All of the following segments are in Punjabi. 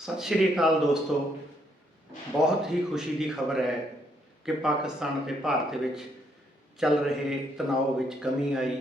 ਸਤਿ ਸ਼੍ਰੀ ਅਕਾਲ ਦੋਸਤੋ। ਬਹੁਤ ਹੀ ਖੁਸ਼ੀ ਦੀ ਖਬਰ ਹੈ ਕਿ ਪਾਕਿਸਤਾਨ ਅਤੇ ਭਾਰਤ ਵਿੱਚ ਚੱਲ ਰਹੇ ਤਣਾਅ ਵਿੱਚ ਕਮੀ ਆਈ।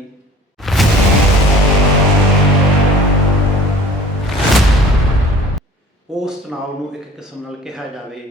ਉਸ ਤਣਾਅ ਨੂੰ ਇੱਕ ਕਿਸਮ ਨਾਲ ਕਿਹਾ ਜਾਵੇ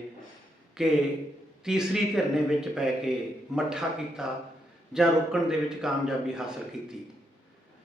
ਕਿ ਤੀਸਰੀ ਧਿਰਨੇ ਵਿੱਚ ਪੈ ਕੇ ਮੱਠਾ ਕੀਤਾ ਜਾਂ ਰੋਕਣ ਦੇ ਵਿੱਚ ਕਾਮਯਾਬੀ ਹਾਸਲ ਕੀਤੀ।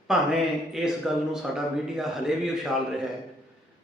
ਭਾਵੇਂ ਇਸ ਗੱਲ ਨੂੰ ਸਾਡਾ ਮੀਡੀਆ ਹਲੇ ਵੀ ਉਛਾਲ ਰਿਹਾ ਹੈ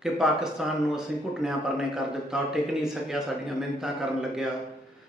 ਕਿ ਪਾਕਿਸਤਾਨ ਨੂੰ ਅਸੀਂ ਘੁਟਨਿਆਂ ਪਰਨੇ ਕਰ ਦਿੱਤਾ ਉਹ ਟਿਕ ਨਹੀਂ ਸਕਿਆ, ਸਾਡੀਆਂ ਮਿਹਨਤਾਂ ਕਰਨ ਲੱਗਿਆ।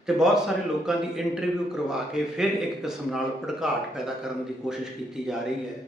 ਤੇ ਬਹੁਤ ਸਾਰੇ ਲੋਕਾਂ ਦੀ ਇੰਟਰਵਿਊ ਕਰਵਾ ਕੇ ਫਿਰ ਇੱਕ ਕਿਸਮ ਨਾਲ ਭੜਕਾਟ ਪੈਦਾ ਕਰਨ ਦੀ ਕੋਸ਼ਿਸ਼ ਕੀਤੀ ਜਾ ਰਹੀ ਹੈ,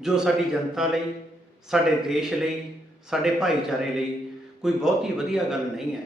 ਜੋ ਸਾਡੀ ਜਨਤਾ ਲਈ, ਸਾਡੇ ਦੇਸ਼ ਲਈ, ਸਾਡੇ ਭਾਈਚਾਰੇ ਲਈ ਕੋਈ ਬਹੁਤੀ ਵਧੀਆ ਗੱਲ ਨਹੀਂ ਹੈ।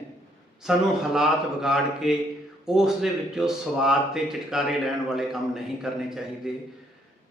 ਸਾਨੂੰ ਹਾਲਾਤ ਵਿਗਾੜ ਕੇ ਉਸ ਦੇ ਵਿੱਚੋਂ ਸਵਾਦ ਤੇ ਚਟਕਾਰੇ ਲੈਣ ਵਾਲੇ ਕੰਮ ਨਹੀਂ ਕਰਨੇ ਚਾਹੀਦੇ,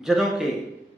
ਜਦੋਂ ਕਿ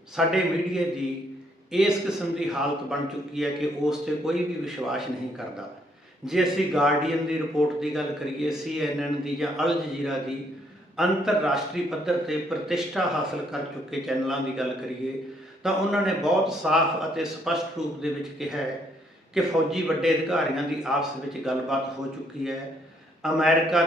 ਸਾਡੇ ਮੀਡੀਆ ਦੀ ਇਸ ਕਿਸਮ ਦੀ ਹਾਲਤ ਬਣ ਚੁੱਕੀ ਹੈ ਕਿ ਉਸ ਤੇ ਕੋਈ ਵੀ ਵਿਸ਼ਵਾਸ ਨਹੀਂ ਕਰਦਾ। ਜੇ ਅਸੀਂ ਗਾਰਡੀਅਨ ਦੀ ਰਿਪੋਰਟ ਦੀ ਗੱਲ ਕਰੀਏ CNN ਦੀ ਜਾਂ ਅਲ ਜਜ਼ੀਰਾ ਦੀ, ਅੰਤਰਰਾਸ਼ਟਰੀ ਪੱਧਰ ਤੇ ਪ੍ਰਤਿਸ਼ਠਾ ਹਾਸਲ ਕਰ ਚੁੱਕੇ ਚੈਨਲਾਂ ਦੀ ਗੱਲ ਕਰੀਏ, ਤਾਂ ਉਹਨਾਂ ਨੇ ਬਹੁਤ ਸਾਫ਼ ਅਤੇ ਸਪਸ਼ਟ ਰੂਪ ਦੇ ਵਿੱਚ ਕਿਹਾ ਹੈ ਕਿ ਫੌਜੀ ਵੱਡੇ ਅਧਿਕਾਰੀਆਂ ਦੀ ਆਪਸ ਵਿੱਚ ਗੱਲਬਾਤ ਹੋ ਚੁੱਕੀ ਹੈ। ਅਮਰੀਕਾ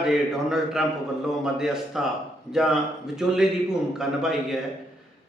ਦੇ ਡੋਨਲਡ ਟਰੰਪ ਵੱਲੋਂ ਮਧਿਅਸਥਤਾ ਜਾਂ ਵਿਚੋਲੇ ਦੀ ਭੂਮਿਕਾ ਨਿਭਾਈ ਹੈ।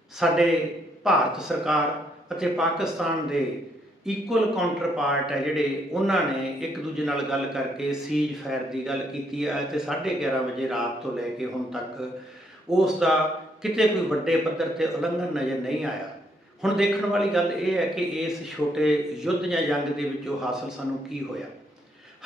ਸਾਡੇ ਭਾਰਤ ਸਰਕਾਰ ਅਤੇ ਪਾਕਿਸਤਾਨ ਦੇ ਇਕੁਅਲ ਕਾਊਂਟਰਪਾਰਟ ਹੈ ਜਿਹੜੇ ਉਹਨਾਂ ਨੇ ਇੱਕ ਦੂਜੇ ਨਾਲ ਗੱਲ ਕਰਕੇ ਸੀਜ਼ ਫਾਇਰ ਦੀ ਗੱਲ ਕੀਤੀ ਹੈ ਤੇ 11:30 ਵਜੇ ਰਾਤ ਤੋਂ ਲੈ ਕੇ ਹੁਣ ਤੱਕ ਉਸ ਦਾ ਕਿਤੇ ਕੋਈ ਵੱਡੇ ਪੱਧਰ ਤੇ ਉਲੰਘਣ ਨਜ਼ਰ ਨਹੀਂ ਆਇਆ। ਹੁਣ ਦੇਖਣ ਵਾਲੀ ਗੱਲ ਇਹ ਹੈ ਕਿ ਇਸ ਛੋਟੇ ਯੁੱਧ ਜਾਂ ਜੰਗ ਦੇ ਵਿੱਚੋਂ ਹਾਸਲ ਸਾਨੂੰ ਕੀ ਹੋਇਆ?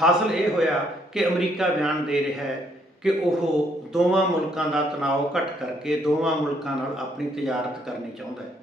ਹਾਸਲ ਇਹ ਹੋਇਆ ਕਿ ਅਮਰੀਕਾ ਬਿਆਨ ਦੇ ਰਿਹਾ ਹੈ ਕਿ ਉਹ ਦੋਵਾਂ ਮੁਲਕਾਂ ਦਾ ਤਣਾਅ ਘਟ ਕਰਕੇ ਦੋਵਾਂ ਮੁਲਕਾਂ ਨਾਲ ਆਪਣੀ ਤਜਾਰਤ ਕਰਨੀ ਚਾਹੁੰਦਾ ਹੈ।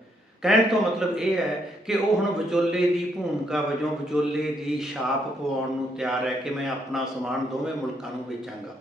ਕਹਿਣ ਤੋਂ ਮਤਲਬ ਇਹ ਹੈ ਕਿ ਉਹ ਹੁਣ ਵਿਚੋਲੇ ਦੀ ਭੂਮਿਕਾ ਵਜੋਂ ਵਿਚੋਲੇ ਦੀ ਛਾਪ ਪਵਾਉਣ ਨੂੰ ਤਿਆਰ ਹੈ ਕਿ ਮੈਂ ਆਪਣਾ ਸਮਾਨ ਦੋਵੇਂ ਮੁਲਕਾਂ ਨੂੰ ਵੇਚਾਂਗਾ।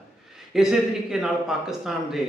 ਇਸੇ ਤਰੀਕੇ ਨਾਲ ਪਾਕਿਸਤਾਨ ਦੇ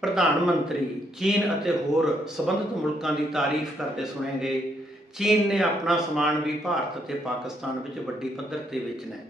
ਪ੍ਰਧਾਨ ਮੰਤਰੀ ਚੀਨ ਅਤੇ ਹੋਰ ਸਬੰਧਿਤ ਮੁਲਕਾਂ ਦੀ ਤਾਰੀਫ ਕਰਦੇ ਸੁਣੇ ਗਏ, ਚੀਨ ਨੇ ਆਪਣਾ ਸਮਾਨ ਵੀ ਭਾਰਤ ਅਤੇ ਪਾਕਿਸਤਾਨ ਵਿੱਚ ਵੱਡੀ ਪੱਧਰ ਤੇ ਵੇਚਣਾ ਹੈ।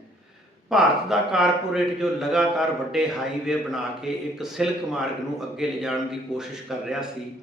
ਭਾਰਤ ਦਾ ਕਾਰਪੋਰੇਟ ਜੋ ਲਗਾਤਾਰ ਵੱਡੇ ਹਾਈਵੇ ਬਣਾ ਕੇ ਇੱਕ ਸਿਲਕ ਮਾਰਗ ਨੂੰ ਅੱਗੇ ਲਿਜਾਣ ਦੀ ਕੋਸ਼ਿਸ਼ ਕਰ ਰਿਹਾ ਸੀ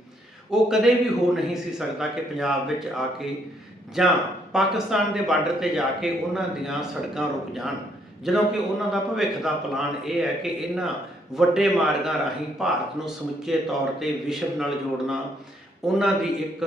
ਉਹ ਕਦੇ ਵੀ ਹੋ ਨਹੀਂ ਸੀ ਸਕਦਾ ਕਿ ਪੰਜਾਬ ਵਿੱਚ ਆ ਕੇ ਜਾਂ ਪਾਕਿਸਤਾਨ ਦੇ ਬਾਰਡਰ ਤੇ ਜਾ ਕੇ ਉਹਨਾਂ ਦੀਆਂ ਸੜਕਾਂ ਰੁਕ ਜਾਣ। ਜਦੋਂ ਕਿ ਉਹਨਾਂ ਦਾ ਭਵਿੱਖ ਦਾ ਪਲਾਨ ਇਹ ਹੈ ਕਿ ਇਹਨਾਂ ਵੱਡੇ ਮਾਰਗਾਂ ਰਾਹੀਂ ਭਾਰਤ ਨੂੰ ਸਮੁੱਚੇ ਤੌਰ ਤੇ ਵਿਸ਼ਵ ਨਾਲ ਜੋੜਨਾ ਉਹਨਾਂ ਦੀ ਇੱਕ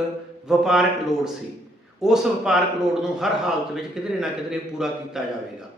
ਵਪਾਰਕ ਲੋੜ ਸੀ। ਉਸ ਵਪਾਰਕ ਲੋੜ ਨੂੰ ਹਰ ਹਾਲਤ ਵਿੱਚ ਕਿਧਰੇ ਨਾ ਕਿਧਰੇ ਪੂਰਾ ਕੀਤਾ ਜਾਵੇਗਾ।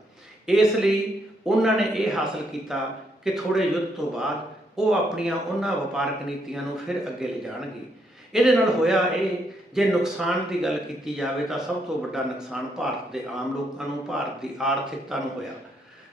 ਇਸ ਲਈ ਉਹਨਾਂ ਨੇ ਇਹ ਹਾਸਲ ਕੀਤਾ ਕਿ ਥੋੜੇ ਯੁੱਧ ਤੋਂ ਬਾਅਦ ਉਹ ਆਪਣੀਆਂ ਉਹਨਾਂ ਵਪਾਰਕ ਨੀਤੀਆਂ ਨੂੰ ਫਿਰ ਅੱਗੇ ਲਿਜਾਣਗੇ। ਇਹਦੇ ਨਾਲ ਹੋਇਆ ਇਹ, ਜੇ ਨੁਕਸਾਨ ਦੀ ਗੱਲ ਕੀਤੀ ਜਾਵੇ ਤਾਂ ਸਭ ਤੋਂ ਵੱਡਾ ਨੁਕਸਾਨ ਭਾਰਤ ਦੇ ਆਮ ਲੋਕਾਂ ਨੂੰ, ਭਾਰਤ ਦੀ ਆਰਥਿਕਤਾ ਨੂੰ ਹੋਇਆ।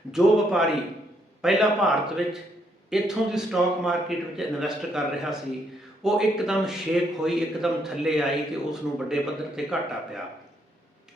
ਜੋ ਵਪਾਰੀ ਪਹਿਲਾਂ ਭਾਰਤ ਵਿੱਚ ਇੱਥੋਂ ਦੀ ਸਟਾਕ ਮਾਰਕੀਟ ਵਿੱਚ ਇਨਵੈਸਟ ਕਰ ਰਿਹਾ ਸੀ, ਉਹ ਇੱਕਦਮ ਸ਼ੇਕ ਹੋਈ, ਇੱਕਦਮ ਥੱਲੇ ਆਈ ਤੇ ਉਸ ਨੂੰ ਵੱਡੇ ਪੱਧਰ ਤੇ ਘਾਟਾ ਪਿਆ।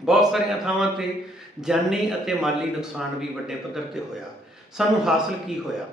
ਬਹੁਤ ਸਾਰੀਆਂ ਥਾਵਾਂ ਤੇ ਜਾਨੀ ਅਤੇ ਮਾਲੀ ਨੁਕਸਾਨ ਵੀ ਵੱਡੇ ਪੱਧਰ ਤੇ ਹੋਇਆ। ਸਾਨੂੰ ਹਾਸਲ ਕੀ ਹੋਇਆ?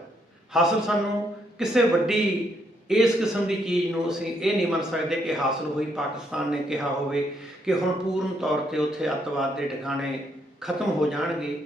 ਹਾਸਲ ਸਾਨੂੰ ਕਿਸੇ ਵੱਡੀ ਇਸ ਕਿਸਮ ਦੀ ਚੀਜ਼ ਨੂੰ ਅਸੀਂ ਇਹ ਨਹੀਂ ਮੰਨ ਸਕਦੇ ਕਿ ਹਾਸਲ ਹੋਈ, ਪਾਕਿਸਤਾਨ ਨੇ ਕਿਹਾ ਹੋਵੇ ਕਿ ਹੁਣ ਪੂਰਨ ਤੌਰ ਤੇ ਉੱਥੇ ਅੱਤਵਾਦ ਦੇ ਟਿਕਾਣੇ ਖਤਮ ਹੋ ਜਾਣਗੇ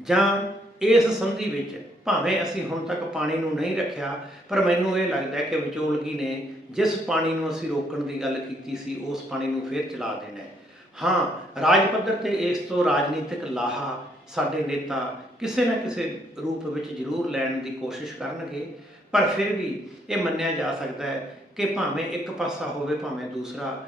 ਜਾਂ ਇਸ ਸੰਧੀ ਵਿੱਚ ਭਾਵੇਂ ਅਸੀਂ ਹੁਣ ਤੱਕ ਪਾਣੀ ਨੂੰ ਨਹੀਂ ਰੱਖਿਆ, ਪਰ ਮੈਨੂੰ ਇਹ ਲੱਗਦਾ ਕਿ ਵਿਚੋਲਗੀ ਨੇ ਜਿਸ ਪਾਣੀ ਨੂੰ ਅਸੀਂ ਰੋਕਣ ਦੀ ਗੱਲ ਕੀਤੀ ਸੀ, ਉਸ ਪਾਣੀ ਨੂੰ ਫੇਰ ਚਲਾ ਦੇਣਾ ਹੈ। ਹਾਂ, ਰਾਜ ਪੱਧਰ ਤੇ ਇਸ ਤੋਂ ਰਾਜਨੀਤਿਕ ਲਾਹਾ ਸਾਡੇ ਨੇਤਾ ਕਿਸੇ ਨਾ ਕਿਸੇ ਰੂਪ ਵਿੱਚ ਜ਼ਰੂਰ ਲੈਣ ਦੀ ਕੋਸ਼ਿਸ਼ ਕਰਨਗੇ ਪਰ ਫਿਰ ਵੀ ਇਹ ਮੰਨਿਆ ਜਾ ਸਕਦਾ ਹੈ ਕਿ ਭਾਵੇਂ ਇੱਕ ਪਾਸਾ ਹੋਵੇ, ਭਾਵੇਂ ਦੂਸਰਾ,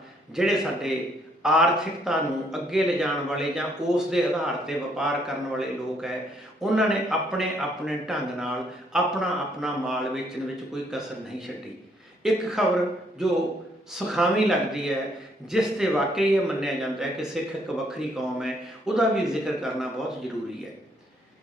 ਜਿਹੜੇ ਸਾਡੇ ਆਰਥਿਕਤਾ ਨੂੰ ਅੱਗੇ ਲਿਜਾਣ ਵਾਲੇ ਜਾਂ ਉਸ ਦੇ ਆਧਾਰ ਤੇ ਵਪਾਰ ਕਰਨ ਵਾਲੇ ਲੋਕ ਹੈ, ਉਹਨਾਂ ਨੇ ਆਪਣੇ ਆਪਣੇ ਢੰਗ ਨਾਲ ਆਪਣਾ ਆਪਣਾ ਮਾਲ ਵੇਚਣ ਵਿੱਚ ਕੋਈ ਕਸਰ ਨਹੀਂ ਛੱਡੀ। ਇੱਕ ਖਬਰ ਜੋ ਸੁਖਾਵੀਂ ਲੱਗਦੀ ਹੈ, ਜਿਸ ਤੇ ਵਾਕਈ ਇਹ ਮੰਨਿਆ ਜਾਂਦਾ ਹੈ ਕਿ ਸਿੱਖ ਇੱਕ ਵੱਖਰੀ ਕੌਮ ਹੈ, ਉਹਦਾ ਵੀ ਜ਼ਿਕਰ ਕਰਨਾ ਬਹੁਤ ਜ਼ਰੂਰੀ ਹੈ।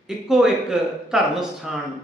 ਇੱਕੋ ਇੱਕ ਧਰਮ ਸਥਾਨ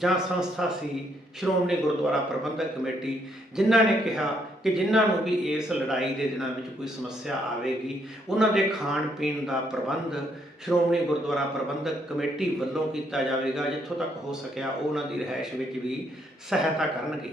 ਜਾਂ ਸੰਸਥਾ ਸੀ, ਸ਼੍ਰੋਮਣੀ ਗੁਰਦੁਆਰਾ ਪ੍ਰਬੰਧਕ ਕਮੇਟੀ, ਜਿਨ੍ਹਾਂ ਨੇ ਕਿਹਾ ਕਿ ਜਿਨ੍ਹਾਂ ਨੂੰ ਵੀ ਇਸ ਲੜਾਈ ਦੇ ਦਿਨਾਂ ਵਿੱਚ ਕੋਈ ਸਮੱਸਿਆ ਆਵੇਗੀ, ਉਹਨਾਂ ਦੇ ਖਾਣ ਪੀਣ ਦਾ ਪ੍ਰਬੰਧ ਸ਼੍ਰੋਮਣੀ ਗੁਰਦੁਆਰਾ ਪ੍ਰਬੰਧਕ ਕਮੇਟੀ ਵੱਲੋਂ ਕੀਤਾ ਜਾਵੇਗਾ, ਜਿੱਥੋਂ ਤੱਕ ਹੋ ਸਕਿਆ ਉਹ ਉਹਨਾਂ ਦੀ ਰਿਹਾਇਸ਼ ਵਿੱਚ ਵੀ ਸਹਾਇਤਾ ਕਰਨਗੇ।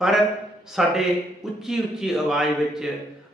ਪਰ ਸਾਡੇ ਉੱਚੀ ਉੱਚੀ ਆਵਾਜ਼ ਵਿੱਚ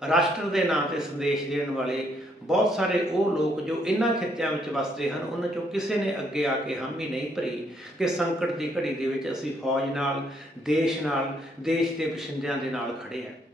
ਰਾਸ਼ਟਰ ਦੇ ਨਾਂ ਤੇ ਸੰਦੇਸ਼ ਦੇਣ ਵਾਲੇ ਬਹੁਤ ਸਾਰੇ ਉਹ ਲੋਕ ਜੋ ਇਹਨਾਂ ਖਿੱਤਿਆਂ ਵਿੱਚ ਵਸਦੇ ਹਨ ਉਹਨਾਂ ਚੋਂ ਕਿਸੇ ਨੇ ਅੱਗੇ ਆ ਕੇ ਹਾਮੀ ਨਹੀਂ ਭਰੀ ਕਿ ਸੰਕਟ ਦੀ ਘੜੀ ਦੇ ਵਿੱਚ ਅਸੀਂ ਫੌਜ ਨਾਲ, ਦੇਸ਼ ਨਾਲ, ਦੇਸ਼ ਦੇ ਪਛਿੰਦਿਆਂ ਦੇ ਨਾਲ ਖੜੇ ਹਾਂ।